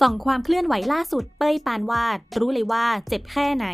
ส่องความเคลื่อนไหวล่าสุดเป้ยปานวาด รู้เลยว่าเจ็บแค่ไหน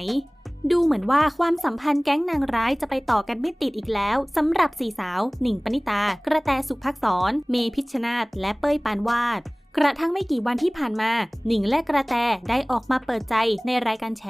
ดูเหมือนว่าความสัมพันธ์แก๊งนางร้ายจะไปต่อกันไม่ติดอีกแล้วสำหรับสี่สาว หนิงปณิตา กระแตสุภักษร เมพิชชนาธและเป้ยปานวาด กระทั่งไม่กี่วันที่ผ่านมาหนิงและกระแตได้ออกมาเปิดใจในรายการแฉ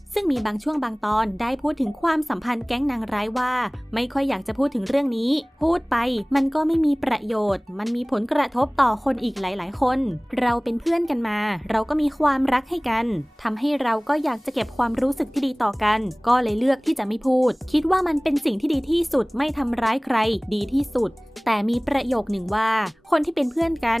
ซึ่งมีบางช่วงบางตอนได้พูดถึงความสัมพันธ์แก๊งนางร้ายว่า ไม่ค่อยอยากจะพูดถึงเรื่องนี้ พูดไปมันก็ไม่มีประโยชน์ มันมีผลกระทบต่อคนอีกหลาย ๆ คน เราเป็นเพื่อนกันมา เราก็มีความรักให้กันทำให้เราก็อยากจะเก็บความรู้สึกที่ดีต่อกัน ก็เลยเลือกที่จะไม่พูด คิดว่ามันเป็นสิ่งที่ดีที่สุดไม่ทำร้ายใคร ดีที่สุด แต่มีประโยคหนึ่งว่า คนที่เป็นเพื่อนกัน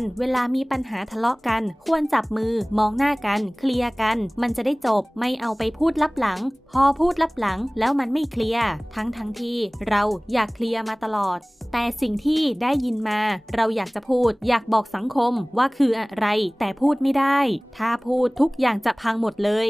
เวลามีปัญหาหาทะเลาะกัน ควรจับมือ มองหน้ากัน เคลียร์กัน มันจะได้จบ ไม่เอาไปพูดลับหลัง พอพูดลับหลังแล้วมันไม่เคลียร์ทั้งทั้งที่เราอยากเคลียร์มาตลอด แต่สิ่งที่ได้ยินมา เราอยากจะพูด อยากบอกสังคมว่าคืออะไร แต่พูดไม่ได้ ถ้าพูดทุกอย่างจะพังหมดเลย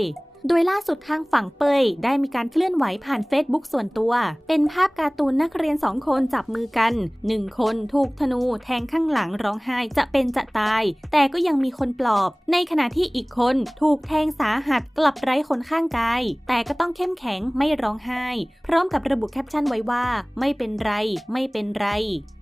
โดยล่าสุดทางฝั่งเปยได้มีการเคลื่อนไหวผ่าน Facebook ส่วนตัว เป็นภาพการ์ตูนนักเรียนสองคนจับมือกัน 1 คนถูกธนูแทงข้างหลังร้องไห้จะเป็นจะตาย แต่ก็ยังมีคนปลอบ ในขณะที่อีกคนถูกแทงสาหัสกลับไร้คนข้างกาย แต่ก็ต้องเข้มแข็งไม่ร้องไห้ พร้อมกับระบุแคปชั่นไว้ว่า ไม่เป็นไร ไม่เป็นไร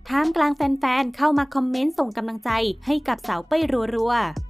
ท่ามกลางแฟนๆ เข้ามาคอมเมนต์ส่งกำลังใจให้กับสาวเป้ยรัวๆ